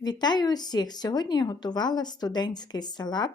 Вітаю усіх! Сьогодні я готувала студентський салат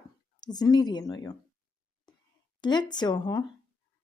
з мівіною. Для цього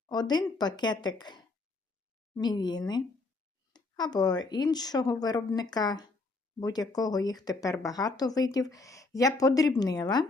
один пакетик мівіни або іншого виробника, будь-якого їх тепер багато видів, я подрібнила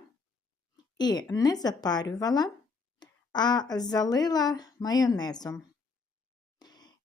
і не запарювала, а залила майонезом.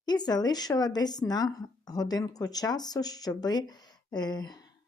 І залишила десь на годинку часу, щоби е,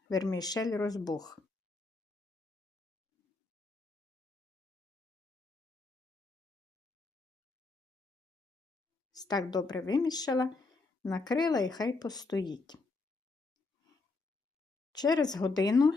вермішель розбух. Так добре вимішала, накрила і хай постоїть. Через годину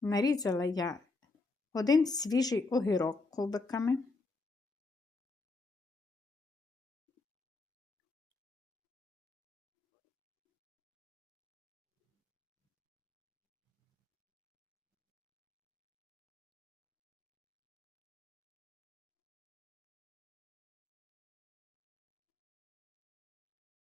нарізала я один свіжий огірок кубиками.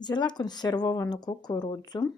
Взяла консервовану кукурудзу,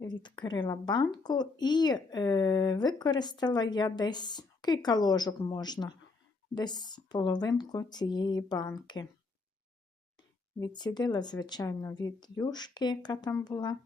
відкрила банку і е, використала я десь кілька ложок можна, десь половинку цієї банки. Відсідила, звичайно, від юшки, яка там була,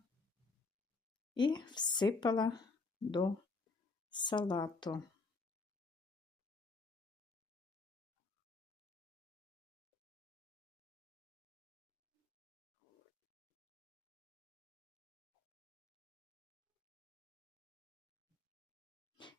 і всипала до салату.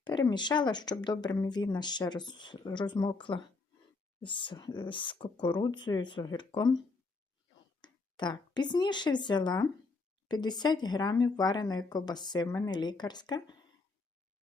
Перемішала, щоб добре мівіна ще роз, розмокла з, з кукурудзою, з огірком. Так, пізніше взяла 50 грамів вареної ковбаси, в мене лікарська,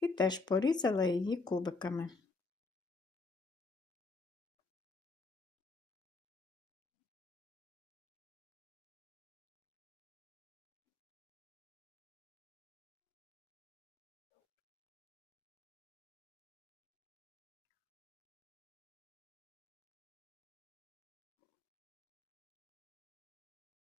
і теж порізала її кубиками.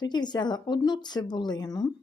Тоді взяла одну цибулину,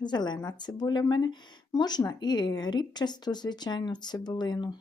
зелена цибуля в мене, можна і рібчасту, звичайно, цибулину,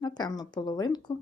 напевно, половинку.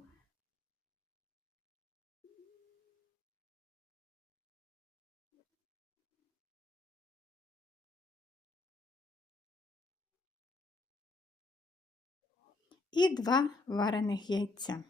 І два варених яйця.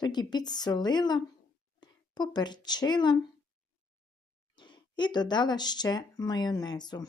Тоді підсолила, поперчила і додала ще майонезу.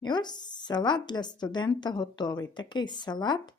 І ось салат для студента готовий. Такий салат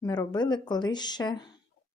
ми робили колись ще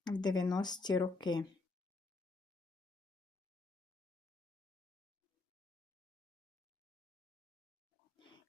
в 90-ті роки.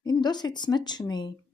Він досить смачний,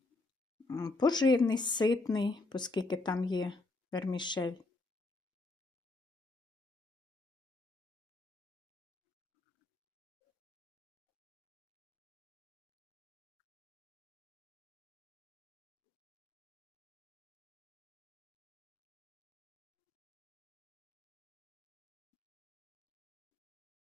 поживний, ситний, оскільки там є вермішель.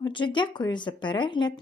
Отже, дякую за перегляд.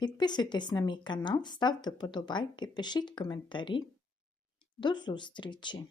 Підписуйтесь на мій канал, ставте вподобайки, пишіть коментарі. До зустрічі!